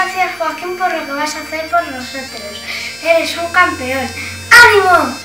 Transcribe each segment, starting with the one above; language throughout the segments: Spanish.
Gracias Joaquín por lo que vas a hacer por nosotros. Eres un campeón. ¡Ánimo!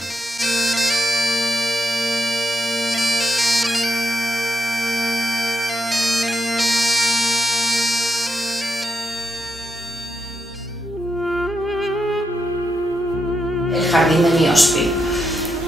El jardín de mi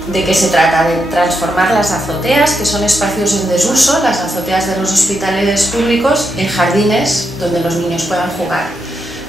¿De qué se trata? De transformar las azoteas, que son espacios en desuso, las azoteas de los hospitales públicos, en jardines donde los niños puedan jugar.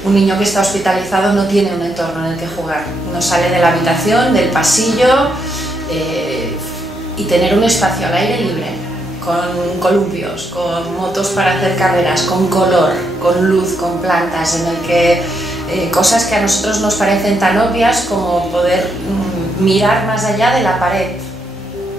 Un niño que está hospitalizado no tiene un entorno en el que jugar, no sale de la habitación, del pasillo eh, y tener un espacio al aire libre, con columpios, con motos para hacer carreras, con color, con luz, con plantas, en el que eh, cosas que a nosotros nos parecen tan obvias como poder mm, mirar más allá de la pared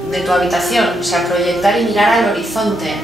de tu habitación, o sea, proyectar y mirar al horizonte.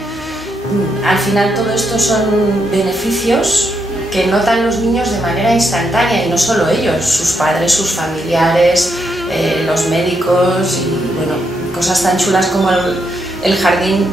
Mm, al final todo esto son beneficios que notan los niños de manera instantánea y no solo ellos, sus padres, sus familiares, eh, los médicos y bueno, cosas tan chulas como el jardín,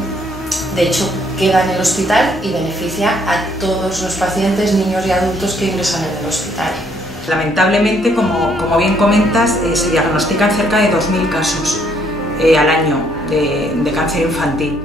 de hecho queda en el hospital y beneficia a todos los pacientes, niños y adultos que ingresan en el hospital. Lamentablemente, como, como bien comentas, eh, se diagnostican cerca de 2.000 casos eh, al año de, de cáncer infantil.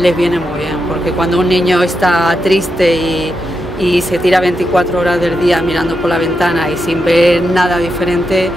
Les viene muy bien, porque cuando un niño está triste y, y se tira 24 horas del día mirando por la ventana y sin ver nada diferente,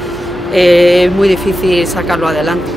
eh, es muy difícil sacarlo adelante.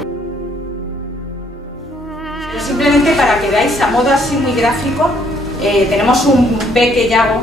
Simplemente para que veáis a modo así muy gráfico, eh, tenemos un peque Yago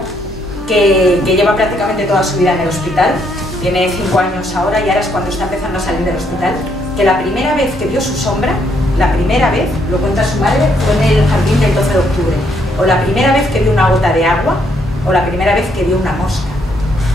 que, que, lleva prácticamente toda su vida en el hospital, tiene 5 años ahora y ahora es cuando está empezando a salir del hospital, que la primera vez que vio su sombra, la primera vez, lo cuenta su madre, fue en el jardín del 12 de octubre, o la primera vez que vio una gota de agua, o la primera vez que vio una mosca.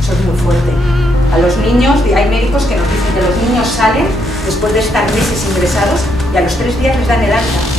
Eso es muy fuerte. A los niños, hay médicos que nos dicen que los niños salen después de estar meses ingresados y a los tres días les dan el alta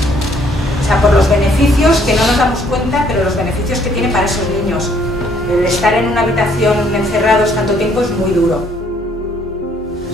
sea, por los beneficios que no nos damos cuenta, pero los beneficios que tiene para esos niños. El estar en una habitación encerrados tanto tiempo es muy duro.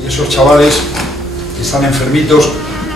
Y esos chavales que están enfermitos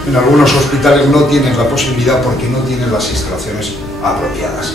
en algunos hospitales no tienen la posibilidad porque no tienen las instalaciones apropiadas.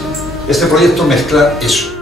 Este proyecto mezcla eso.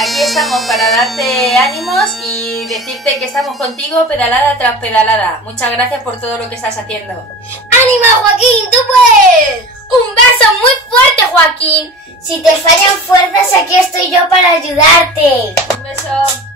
Aquí estamos para darte ánimos y decirte que estamos contigo pedalada tras pedalada. Muchas gracias por todo lo que estás haciendo. ¡Ánimo, Joaquín! ¡Tú puedes! ¡Un beso muy fuerte, Joaquín! Si te fallan fuerzas, aquí estoy yo para ayudarte. Un beso.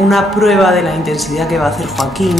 Una prueba de la intensidad que va a hacer Joaquín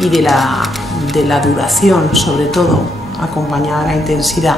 y de la, de la duración, sobre todo, acompañada de la intensidad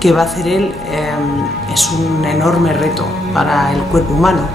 que va a hacer él, em, es un enorme reto para el cuerpo humano.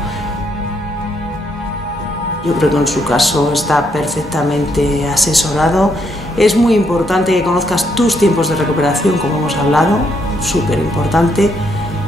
Yo creo que en su caso está perfectamente asesorado. Es muy importante que conozcas tus tiempos de recuperación, como hemos hablado, súper importante,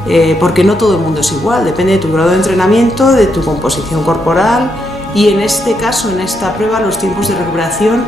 eh, porque no todo el mundo es igual, depende de tu grado de entrenamiento, de tu composición corporal, y en este caso, en esta prueba, los tiempos de recuperación,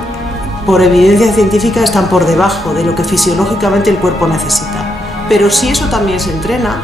por evidencia científica, están por debajo de lo que fisiológicamente el cuerpo necesita. Pero si eso también se entrena,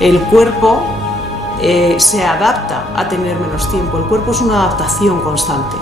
el cuerpo eh, se adapta a tener menos tiempo. El cuerpo es una adaptación constante.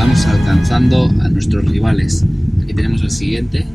Vamos alcanzando a nuestros rivales. Aquí tenemos el siguiente.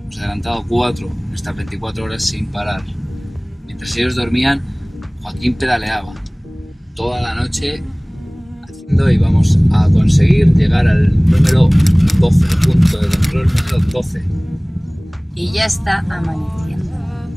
Hemos adelantado cuatro en estas 24 horas sin parar. Mientras ellos dormían, Joaquín pedaleaba toda la noche haciendo y vamos a conseguir llegar al número 12, punto de control número 12. Y ya está amaneciendo.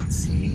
Sí.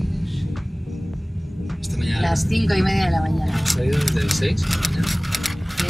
Esta mañana Las cinco y media de la mañana. hemos salido desde el 6 esta mañana.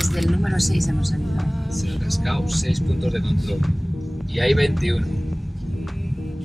Desde el número 6 hemos salido. Se ha rascado 6 puntos de control. Y hay 21.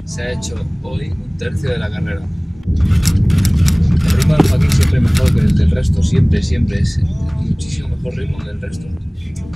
Se ha hecho hoy un tercio de la carrera. El ritmo del Joaquín siempre mejor que el del resto, siempre, siempre. Es muchísimo mejor ritmo que el resto.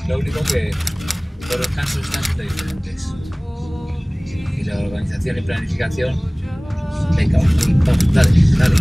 Lo único que los descansos están siempre diferentes. Y la organización y planificación, venga, vamos, dale, dale.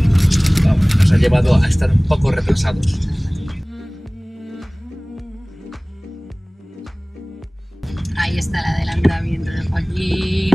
Vamos, nos ha llevado a estar un poco retrasados. Está el adelantamiento de Joaquín.